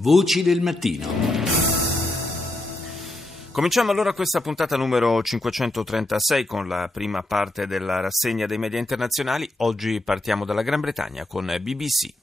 Voci del mattino. Cominciamo allora questa puntata numero 536 con la prima parte della rassegna dei media internazionali. Oggi partiamo dalla Gran Bretagna con BBC.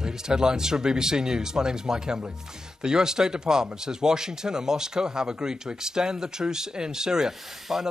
Latest headlines from BBC News. My name is Mike Embley. The US State Department says Washington and Moscow have agreed to extend the truce in Syria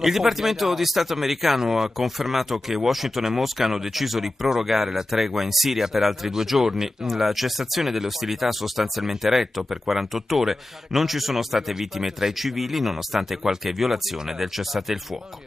Il Dipartimento di Stato americano ha confermato che Washington e Mosca hanno deciso di prorogare la tregua in Siria per altri due giorni. La cessazione delle ostilità ha sostanzialmente retto per 48 ore. Non ci sono state vittime tra i civili, nonostante qualche violazione del cessate il fuoco.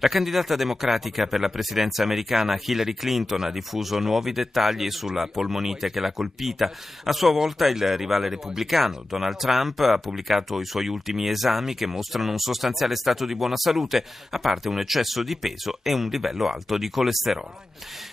La candidata democratica per la presidenza americana Hillary Clinton ha diffuso nuovi dettagli sulla polmonite che l'ha colpita. A sua volta il rivale repubblicano Donald Trump ha pubblicato i suoi ultimi esami che mostrano un sostanziale stato di buona salute, a parte un eccesso di peso e un livello alto di colesterolo.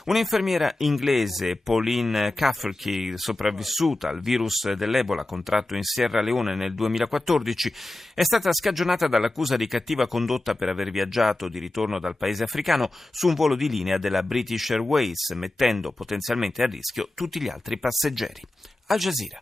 Un'infermiera inglese, Pauline Cafferkey, sopravvissuta al virus dell'Ebola contratto in Sierra Leone nel 2014, è stata scagionata dall'accusa di cattiva condotta per aver viaggiato di ritorno dal paese africano su un volo di linea della British Airways, mettendo potenzialmente a rischio tutti gli altri passeggeri. Al Jazeera.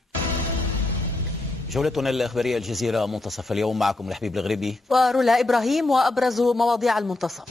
جولتنا الإخبارية الجزيرة منتصف اليوم معكم الحبيب الغريبي. ورولا إبراهيم وأبرز مواضيع المنتصف.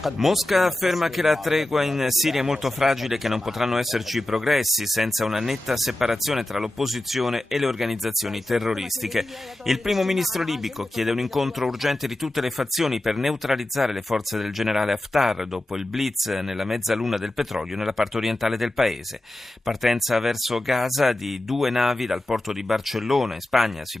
Mosca afferma che la tregua in Siria è molto fragile e che non potranno esserci progressi senza una netta separazione tra l'opposizione e le organizzazioni terroristiche. Il primo ministro libico chiede un incontro urgente di tutte le fazioni per neutralizzare le forze del generale Haftar dopo il blitz nella mezzaluna del petrolio nella parte orientale del paese. Partenza verso Gaza di due navi dal porto di Barcellona in Spagna si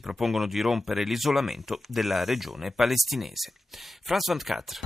propongono di rompere l'isolamento della regione palestinese. France 24.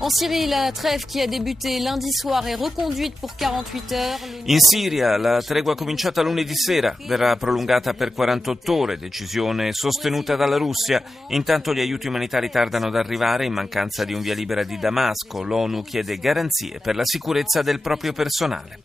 En Syrie, la trêve qui a débuté lundi soir est reconduite pour 48 heures. Le- In Siria la tregua cominciata lunedì sera verrà prolungata per 48 ore, decisione sostenuta dalla Russia. Intanto gli aiuti umanitari tardano ad arrivare in mancanza di un via libera di Damasco. L'ONU chiede garanzie per la sicurezza del proprio personale.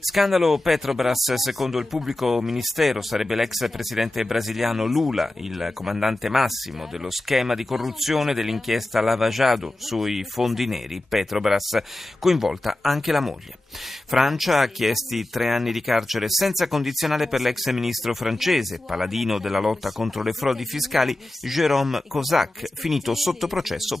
Scandalo Petrobras, secondo il pubblico ministero, sarebbe l'ex presidente brasiliano Lula, il comandante massimo dello schema di corruzione dell'inchiesta Lava Jato sui fondi neri Petrobras, coinvolta anche la moglie. Francia ha chiesti tre anni di carcere senza condizionale per l'ex ministro francese, paladino della lotta contro le frodi fiscali, Jérôme Cosac, finito sotto processo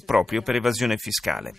proprio per evasione fiscale.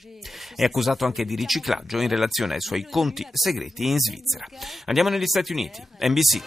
È accusato anche di riciclaggio in relazione ai suoi conti segreti in Svizzera. Andiamo negli Stati Uniti. NBC.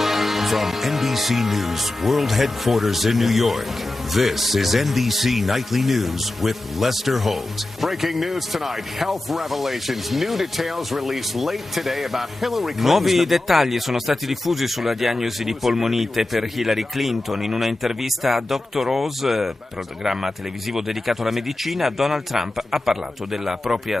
From NBC News World Headquarters in New York, this is NBC Nightly News with Lester Holt. Breaking news tonight health revelations. New details released late today about Hillary Clinton's. Nuovi dettagli sono stati diffusi sulla diagnosi di polmonite per Hillary Clinton. In una intervista a Dr. Oz, programma televisivo dedicato alla medicina, Donald Trump ha parlato della propria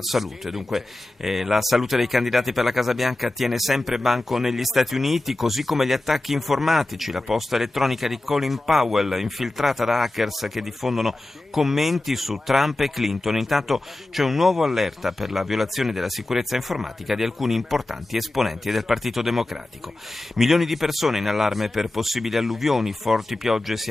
salute. Dunque, eh, la salute dei candidati per la Casa Bianca tiene sempre banco negli Stati Uniti, così come gli attacchi informatici, la posta elettronica di Colin Powell, infiltrata da hackers che diffondono commenti su Trump e Clinton. Intanto c'è un nuovo allerta per la violazione della sicurezza informatica di alcuni importanti esponenti del Partito Democratico. Milioni di persone in allarme per possibili alluvioni, forti piogge si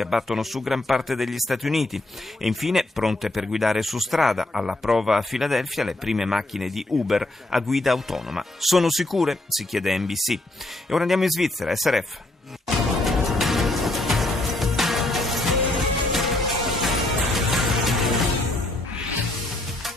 abbattono su gran parte degli Stati Uniti e infine pronte per guidare su strada alla prova a Filadelfia le prime macchine di Uber a guida autonoma. Sono sicure? si chiede NBC. E ora andiamo in Svizzera, SRF.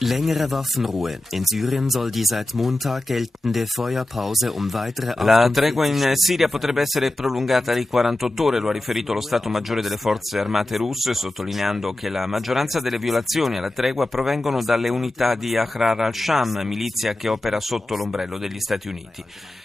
Längere Waffenruhe. In Syrien soll die seit Montag geltende Feuerpause um weitere La 48 tregua in Siria potrebbe essere prolungata di 48 ore, lo ha riferito lo Stato Maggiore delle Forze Armate russe, sottolineando che la maggioranza delle violazioni alla tregua provengono dalle unità di Ahrar al-Sham, milizia che opera sotto l'ombrello degli Stati Uniti.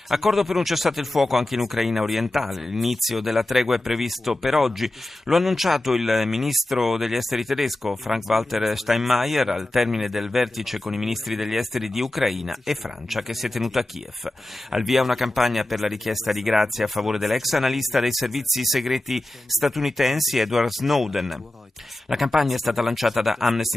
Accordo per un cessate il fuoco anche in Ucraina orientale. L'inizio della tregua è previsto per oggi. Lo ha annunciato il ministro degli esteri tedesco Frank-Walter Steinmeier al termine del vertice con i ministri degli esteri di Ucraina e Francia che si è tenuto a Kiev. Al via una campagna per la richiesta di grazia a favore dell'ex analista dei servizi segreti statunitensi Edward Snowden. La campagna è stata lanciata da Amnesty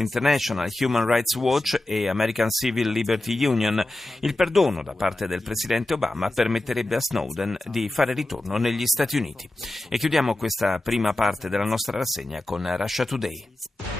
International, Human Rights Watch e American Civil Liberty Union. Il perdono da parte del presidente Obama permetterebbe a Snowden di fare ritorno negli Stati Uniti. E chiudiamo questa prima parte della nostra rassegna con Russia Today.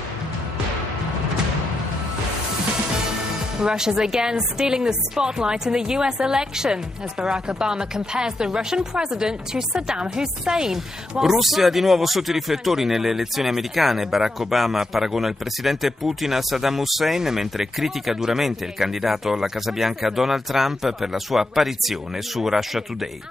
Russia's again stealing the spotlight in the US election as Barack Obama compares the Russian president to Saddam Hussein. Russia di nuovo sotto i riflettori nelle elezioni americane. Barack Obama paragona il presidente Putin a Saddam Hussein mentre critica duramente il candidato alla Casa Bianca Donald Trump per la sua apparizione su Russia Today.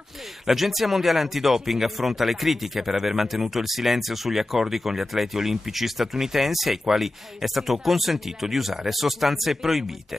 L'Agenzia Mondiale Antidoping affronta le critiche per aver mantenuto il silenzio sugli accordi con gli atleti olimpici statunitensi ai quali è stato consentito di usare sostanze proibite.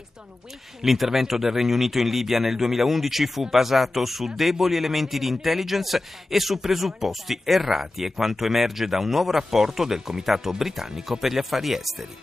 L'intervento del Regno Unito in Libia nel 2011 fu basato su deboli elementi di intelligence e su presupposti errati, è quanto emerge da un nuovo rapporto del Comitato britannico per gli affari esteri.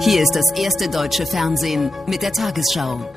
Hier ist das erste deutsche Fernsehen mit der Tagesschau.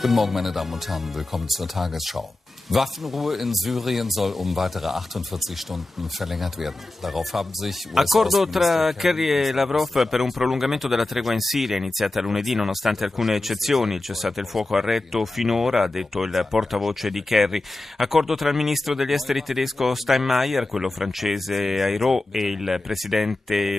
Guten Morgen, meine Damen und Herren. Willkommen zur Tagesschau. Waffenruhe in Syrien soll um weitere 48 Stunden verlängert werden. Darauf haben sich Accordo tra Kerry e Lavrov per un prolungamento della tregua in Siria iniziata lunedì nonostante alcune eccezioni. Il cessate il fuoco ha retto finora, ha detto il portavoce di Kerry. Accordo tra il ministro degli esteri tedesco Steinmeier, quello francese Airo e il presidente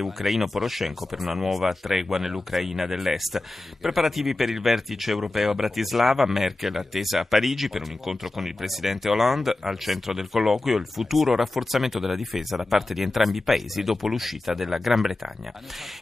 ucraino Poroshenko per una nuova tregua nell'Ucraina dell'Est. Preparativi per il vertice europeo a Bratislava, Merkel attesa a Parigi per un incontro con il presidente presidente Hollande, al centro del colloquio il futuro rafforzamento della difesa da parte di entrambi i paesi dopo l'uscita della Gran Bretagna.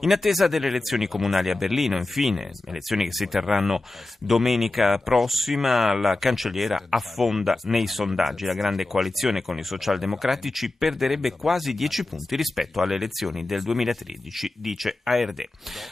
In attesa delle elezioni comunali a Berlino, infine, elezioni che si terranno domenica prossima, la cancelliera affonda nei sondaggi. La grande coalizione con i socialdemocratici perderebbe quasi 10 punti rispetto alle elezioni del 2013, dice ARD.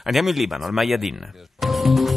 Andiamo in Libano, al Mayadin.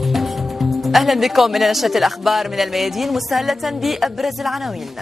أهلا بكم. من نشرة الأخبار من الميادين مستهلة بأبرز العناوين.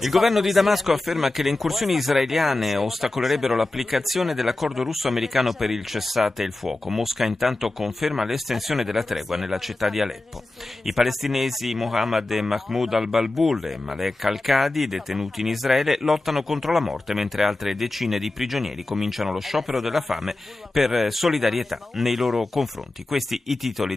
Il governo di Damasco afferma che le incursioni israeliane ostacolerebbero l'applicazione dell'accordo russo-americano per il cessate il fuoco. Mosca intanto conferma l'estensione della tregua nella città di Aleppo. I palestinesi Mohammed e Mahmoud al-Balbul e Malek al-Qadi, detenuti in Israele, lottano contro la morte mentre altre decine di prigionieri cominciano lo sciopero della fame per solidarietà nei loro confronti. Questi i titoli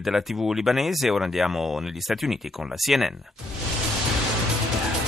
della TV libanese. Ora andiamo negli Stati Uniti con la CNN.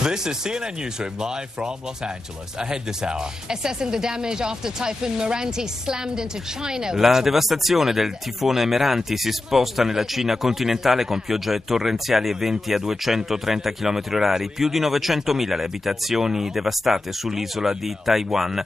This is CNN Newsroom live from Los Angeles. Ahead this hour. Assessing the damage after Typhoon Meranti slammed into China. La devastazione del tifone Meranti si sposta nella Cina continentale con piogge torrenziali e venti a 230 km h più di 900.000 le abitazioni devastate sull'isola di Taiwan.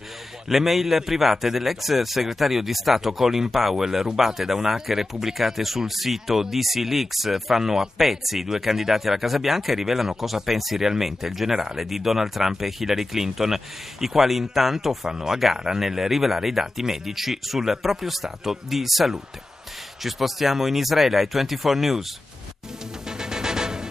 Le mail private dell'ex segretario di Stato Colin Powell, rubate da un hacker e pubblicate sul sito DC Leaks, fanno a pezzi i due candidati alla Casa Bianca e rivelano cosa pensi realmente il generale di Donald Trump e Hillary Clinton, i quali intanto fanno a gara nel rivelare i dati medici sul proprio stato di salute. Ci spostiamo in Israele ai 24 News.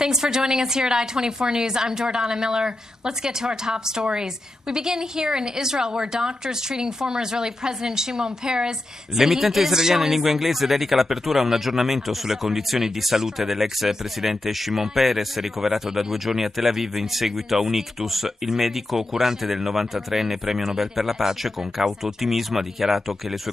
Thanks for joining us here at I-24 News. I'm Jordana Miller. Let's get to our top stories. We begin here in Israel, where doctors treating former Israeli President Shimon Peres L'emittente israeliana in lingua inglese dedica l'apertura a un aggiornamento sulle condizioni di salute dell'ex presidente Shimon Peres, ricoverato da due giorni a Tel Aviv in seguito a un ictus. Il medico curante del 93enne premio Nobel per la pace, con cauto ottimismo, ha dichiarato che le sue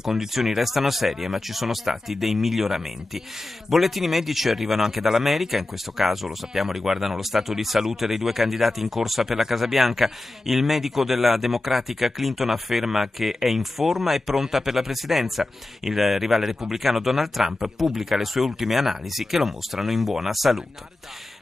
condizioni restano serie, ma ci sono stati dei miglioramenti. Bollettini medici arrivano anche dall'America, in questo caso lo sappiamo riguardano lo stato di salute dei due candidati in corsa per la Casa Bianca. Il medico della democratica Clinton afferma che è in forma e pronta per la presidenza. Il rivale repubblicano Donald Trump pubblica le sue ultime analisi che lo mostrano in buona salute.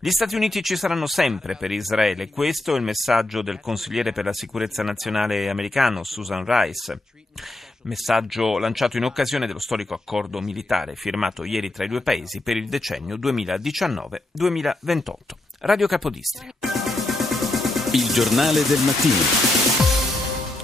Gli Stati Uniti ci saranno sempre per Israele, questo è il messaggio del consigliere per la sicurezza nazionale americano Susan Rice. Messaggio lanciato in occasione dello storico accordo militare firmato ieri tra i due paesi per il decennio 2019-2028. Radio Capodistria. Il giornale del mattino.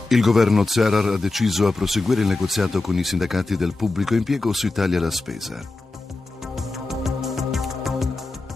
Il governo Zarar ha deciso a proseguire il negoziato con i sindacati del pubblico impiego sui tagli alla spesa.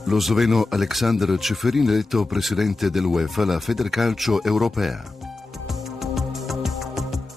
Lo sloveno Alexander Ceferin eletto presidente dell'UEFA, la Federcalcio europea.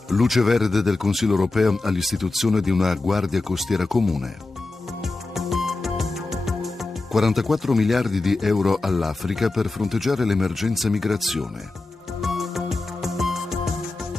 Luce verde del Consiglio europeo all'istituzione di una guardia costiera comune. 44 miliardi di euro all'Africa per fronteggiare l'emergenza migrazione.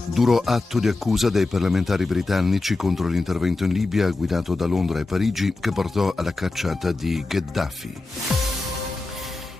Duro atto di accusa dei parlamentari britannici contro l'intervento in Libia guidato da Londra e Parigi che portò alla cacciata di Gheddafi.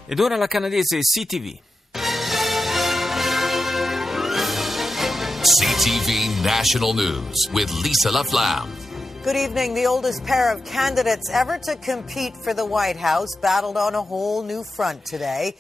Ed ora la canadese CTV. CTV National News with Lisa LaFlamme. Good evening. The oldest pair of candidates ever to compete for the White House battled on a whole new front today.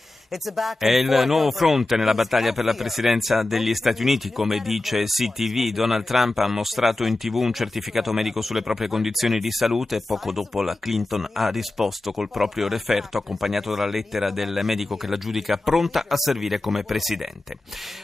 È il nuovo fronte nella battaglia per la presidenza degli Stati Uniti, come dice CTV. Donald Trump ha mostrato in tv un certificato medico sulle proprie condizioni di salute e poco dopo la Clinton ha risposto col proprio referto accompagnato dalla lettera del medico che la giudica pronta a servire come presidente.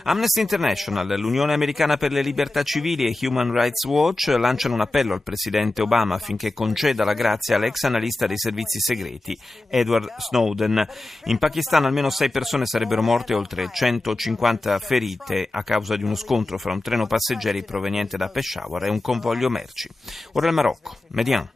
Amnesty International, l'Unione Americana per le Libertà Civili e Human Rights Watch lanciano un appello al presidente Obama affinché conceda la grazia all'ex analista dei servizi segreti Edward Snowden. In Pakistan almeno sei persone sarebbero morte e oltre 150 ferite a causa di uno scontro fra un treno passeggeri proveniente da Peshawar e un convoglio merci. Ora il Marocco. Median.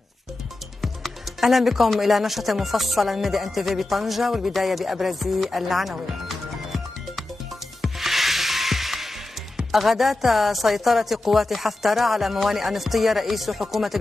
اهلا بكم الى نشره مفصل من ميديا ان تي في بطنجه والبدايه بابرز العناوين.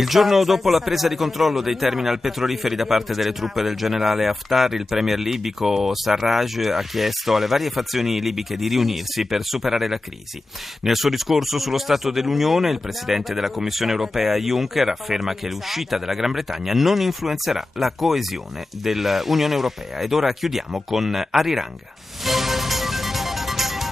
Il giorno dopo la presa di controllo dei terminal petroliferi da parte delle truppe del generale Haftar, il premier libico Sarraj ha chiesto alle varie fazioni libiche di riunirsi per superare la crisi. Nel suo discorso sullo Stato dell'Unione, il presidente della Commissione europea Juncker afferma che l'uscita della Gran Bretagna non influenzerà la coesione dell'Unione europea. Ed ora chiudiamo con Ariranga.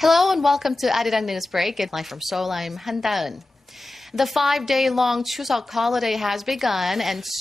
Hello and welcome to Arirang News Break. Live from Seoul, I'm Han Daeun.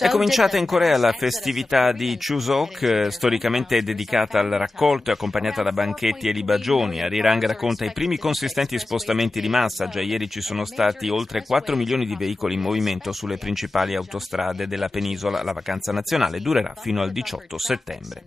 È cominciata in Corea la festività di Chuseok, storicamente dedicata al raccolto e accompagnata da banchetti e libagioni. Arirang racconta i primi consistenti spostamenti di massa. Già ieri ci sono stati oltre 4 milioni di veicoli in movimento sulle principali autostrade della penisola. La vacanza nazionale durerà fino al 18 settembre.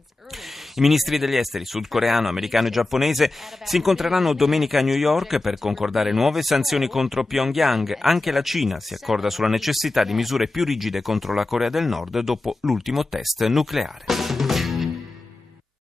I ministri degli esteri sudcoreano, americano e giapponese si incontreranno domenica a New York per concordare nuove sanzioni contro Pyongyang. Anche la Cina si accorda sulla necessità di misure più rigide contro la Corea del Nord dopo l'ultimo test nucleare.